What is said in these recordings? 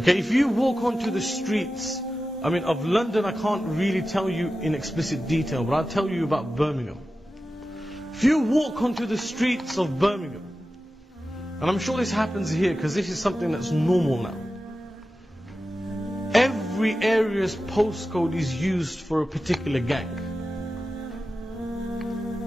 Okay, if you walk onto the streets, I mean, of London, I can't really tell you in explicit detail, but I'll tell you about Birmingham. If you walk onto the streets of Birmingham, and I'm sure this happens here because this is something that's normal now. Every area's postcode is used for a particular gang.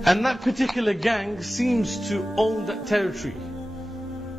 And that particular gang seems to own that territory.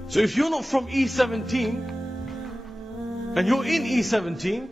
So if you're not from E17, and you're in E17,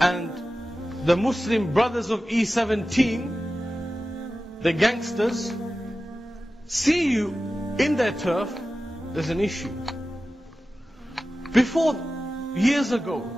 and the Muslim brothers of E17, the gangsters, see you in their turf, there's an issue. Before, years ago,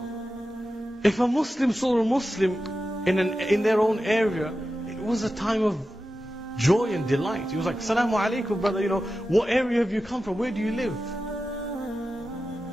if a Muslim saw a Muslim in, an, in their own area, it was a time of joy and delight. He was like, Salamu alaikum, brother, you know, what area have you come from? Where do you live?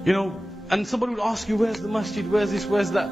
You know, and somebody would ask you, where's the masjid, where's this, where's that?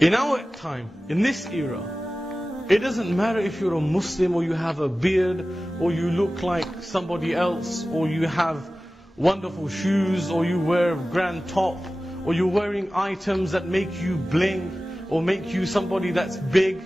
In our time, in this era, it doesn't matter if you're a Muslim or you have a beard or you look like somebody else or you have wonderful shoes or you wear a grand top or you're wearing items that make you bling or make you somebody that's big.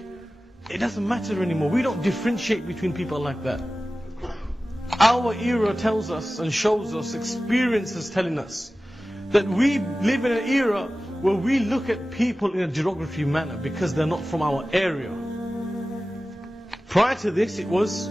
It doesn't matter anymore. We don't differentiate between people like that. Our era tells us and shows us, experience is telling us that we live in an era where we look at people in a derogatory manner because they're not from our area. Prior to this, it was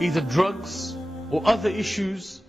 either drugs or other issues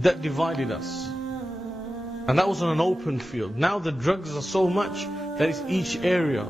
that divided us. And that was on an open field. Now the drugs are so much that it's each area.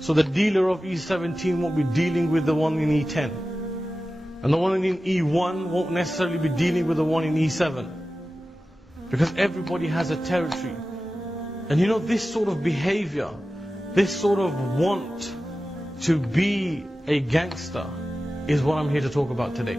So the dealer of E17 won't be dealing with the one in E10. And the one in E1 won't necessarily be dealing with the one in E7. Because everybody has a territory. And you know, this sort of behavior, this sort of want to be a gangster is what I'm here to talk about today.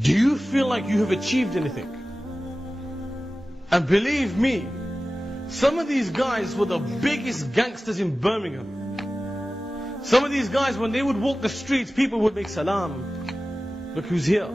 Do you feel like you have achieved anything? And believe me, some of these guys were the biggest gangsters in Birmingham. Some of these guys, when they would walk the streets, people would make salam. Look who's here.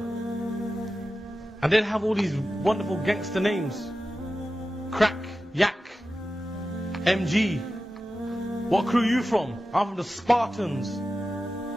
And they'd have all these wonderful gangster names. Crack, Yak, MG. What crew are you from? I'm from the Spartans.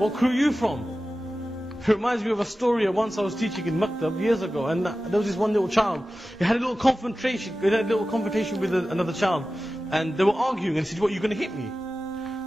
What crew are you from? It reminds me of a story. Once I was teaching in Maktab years ago, and there was this one little child. He had a little confrontation. He had a little confrontation with another child, and they were arguing. And he said, "What? You going to hit me?"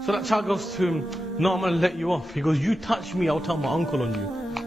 So that child goes to him, "No, I'm going to let you off." He goes, "You touch me, I'll tell my uncle on you."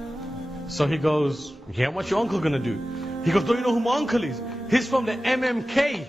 So he goes, "Yeah, what's your uncle going to do?" He goes, "Don't you know who my uncle is? He's from the MMK."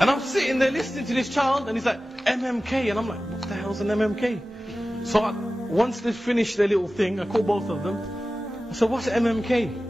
And I'm sitting there listening to this child, and he's like, "MMK," and I'm like, "What the hell's an MMK?" So I, once they finished their little thing, I called both of them. I said, what's MMK?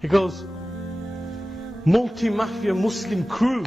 He goes, Multi-Mafia Muslim Crew.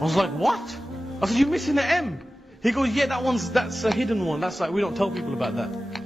I was like, what? I said, you're missing the M. He goes, yeah, that one's, that's a hidden one. That's like, we don't tell people about that.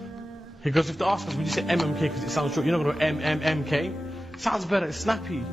Goes, if they ask us, would you say MMK because it sounds short? You're not going to MMMK. Sounds better, it's snappy.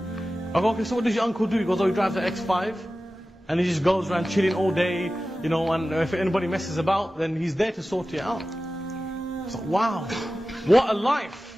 I go, okay, so what does your uncle do? He goes, oh, he drives an X5. And he just goes around chilling all day, you know, and if anybody messes about, then he's there to sort it out. So, wow, what a life.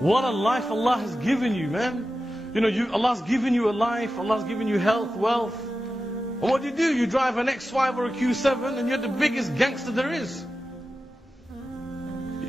What a life Allah has given you, man. You know, you, Allah's given you a life, Allah's given you health, wealth. And what do you do? You drive an X5 or a Q7 and you're the biggest gangster there is.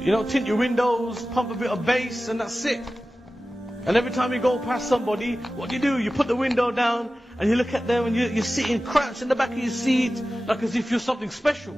You know, tint your windows, pump a bit of bass, and that's it. And every time you go past somebody, what do you do? You put the window down and you look at them and you're, you're sitting crouched in the back of your seat like as if you're something special.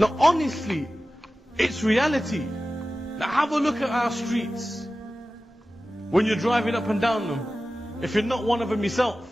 Now, honestly, it's reality. Now, have a look at our streets when you're driving up and down them. If you're not one of them yourself,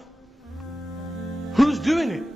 who's doing it?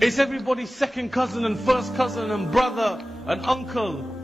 It's everybody's second cousin and first cousin and brother and uncle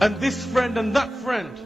and this friend and that friend.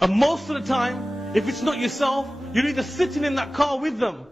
And most of the time, if it's not yourself, you're either sitting in that car with them.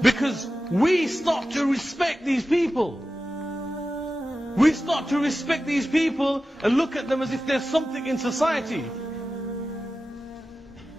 Because we start to respect these people. We start to respect these people and look at them as if they're something in society.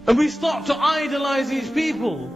And we start to idolize these people.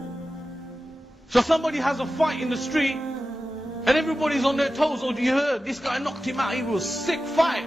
So somebody has a fight in the street, and everybody's on their toes. Oh, do you heard? This guy knocked him out. He was sick fight.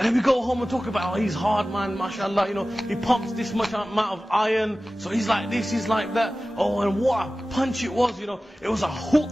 And then we go home and talk about, oh, he's hard, man, mashallah, you know, he pumps this much amount of iron, so he's like this, he's like that. Oh, and what a punch it was, you know, it was a hook,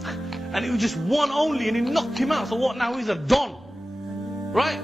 and it was just one only, and he knocked him out. So what now? He's a don. Right?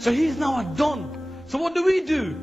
So he's now a don. So what do we do?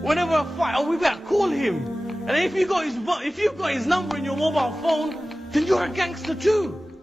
Whenever a fight, oh, we better call him. And if you got his, if you've got his number in your mobile phone, then you're a gangster too.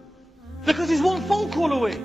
Because he's one phone call away.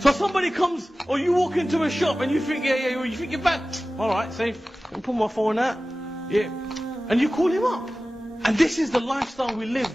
So somebody comes, or you walk into a shop and you think, yeah, yeah, you think you're back. All right, safe. Put my phone out. Yeah. And you call him up. And this is the lifestyle we live.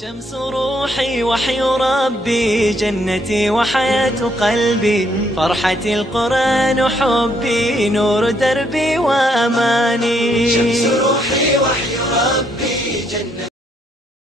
شمس روحي وحي ربي جنتي وحياة قلبي. فرحتي القرآن حبي نور دربي وأماني. شمس روحي وحي